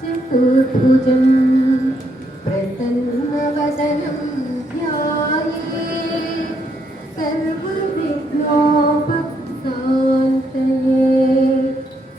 चतुर्भुजं प्रसन्नवदनं ध्याये सर्वविघ्नोपशान्तये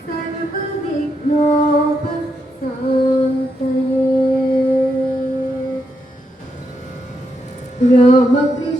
सर्वविघ्नोपशान्तये रामकृष्ण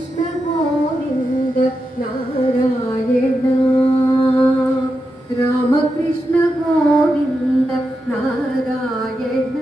నారాయణ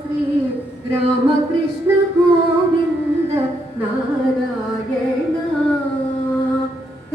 శ్రీ రామకృష్ణ గోవింద నారాయణ.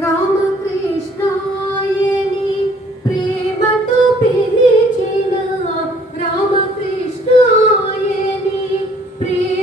రామకృష్ణాయని ప్రేమతో పిలిచిన రామకృష్ణాయని ప్రేమతో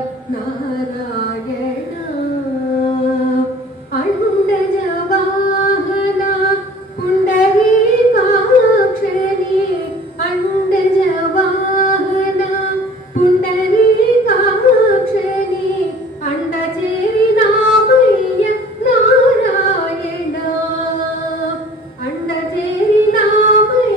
గోవింద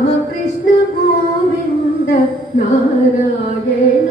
రామకృష్ణ గోవింద నారాయణ.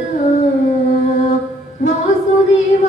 వాసుదేవ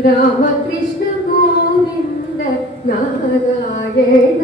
రామకృష్ణ గోవింద నారాయణ.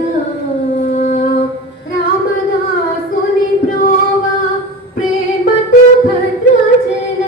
రామదాసుని బ్రోవా ప్రేమతో భద్రాచల.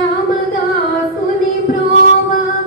రామదాసుని బ్రోవా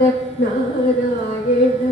గోవింద నారాయణ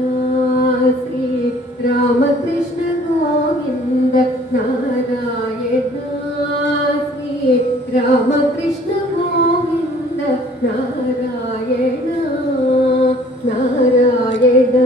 శ్రీ రామకృష్ణ గోవింద నారాయణ శ్రీ రామకృష్ణ గోవింద నారాయణ నారాయణ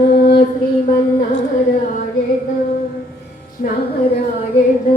శ్రీమన్నారాయణ నారాయణ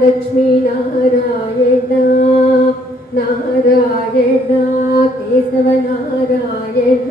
లక్ష్మీ నారాయణ నారాయణ కేశవ నారాయణ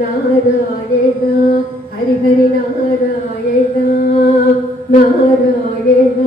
నారాయణ హరిహరి నారాయణ నారాయణ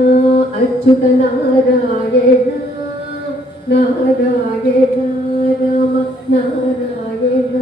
అచ్యుత నారాయణ నారాయణ రామ నారాయణ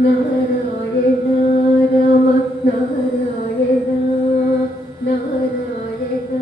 నారాయణ రామ నారాయణ నారాయణ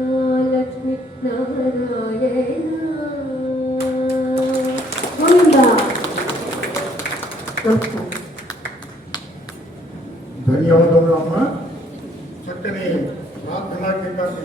లక్ష్మి నారాయణ. నమస్కారం. ధన్యవాదములు అమ్మ. చక్కని ప్రార్థనా గీతాన్ని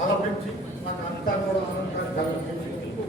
ఆలపించి నాకు అంతా కూడా ఆనందాన్ని కలిగించినందుకు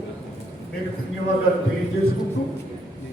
మీకు ధన్యవాదాలు తెలియజేసుకుంటూ